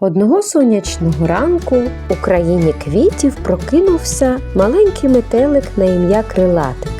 Одного сонячного ранку у країні квітів прокинувся маленький метелик на ім'я Крилатик.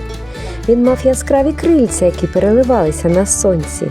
Він мав яскраві крильця, які переливалися на сонці.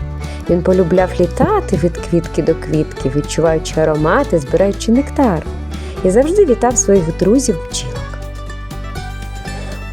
Він полюбляв літати від квітки до квітки, відчуваючи аромати, збираючи нектар, і завжди вітав своїх друзів бджілок.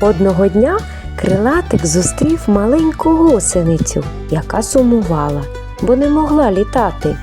Одного дня крилатик зустрів маленьку гусеницю, яка сумувала, бо не могла літати.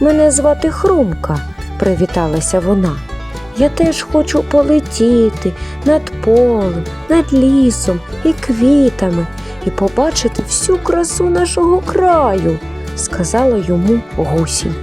Мене звати Хрумка, привіталася вона. Я теж хочу полетіти над полем, над лісом і квітами і побачити всю красу нашого краю, сказала йому гусінь.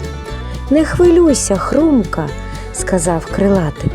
Не хвилюйся, Хрумка, сказав крилатик.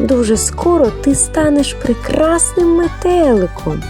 Дуже скоро ти станеш прекрасним метеликом,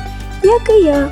як і я.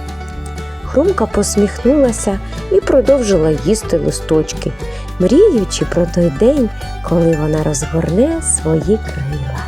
Хрумка посміхнулася і продовжила їсти листочки, мріючи про той день, коли вона розгорне свої крила.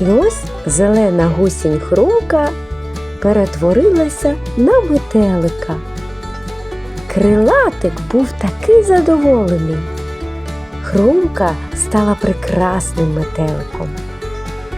І ось зелена гусінь Хрумка перетворилася на метелика. Крилатик був такий задоволений. Хрумка стала прекрасним метеликом.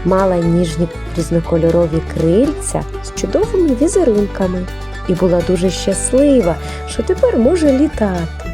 Мала ніжні різнокольорові крильця з чудовими візерунками і була дуже щаслива, що тепер може літати.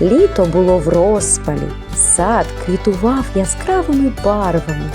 Літо було в розпалі, сад квітував яскравими барвами.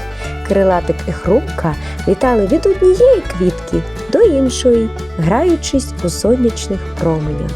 Крилатик і хрупка літали від однієї квітки до іншої, граючись у сонячних променях.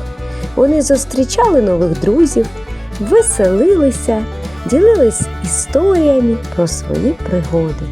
Вони зустрічали нових друзів, веселилися, ділились історіями про свої пригоди.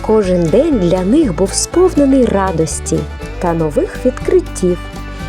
Кожен день для них був сповнений радості та нових відкриттів.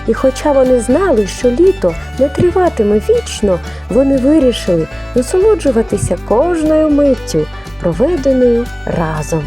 І хоча вони знали, що літо не триватиме вічно, вони вирішили насолоджуватися кожною миттю, проведеною разом.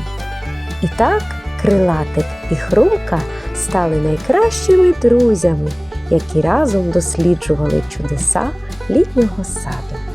І так крилатик і хрумка стали найкращими друзями, які разом досліджували чудеса літнього саду.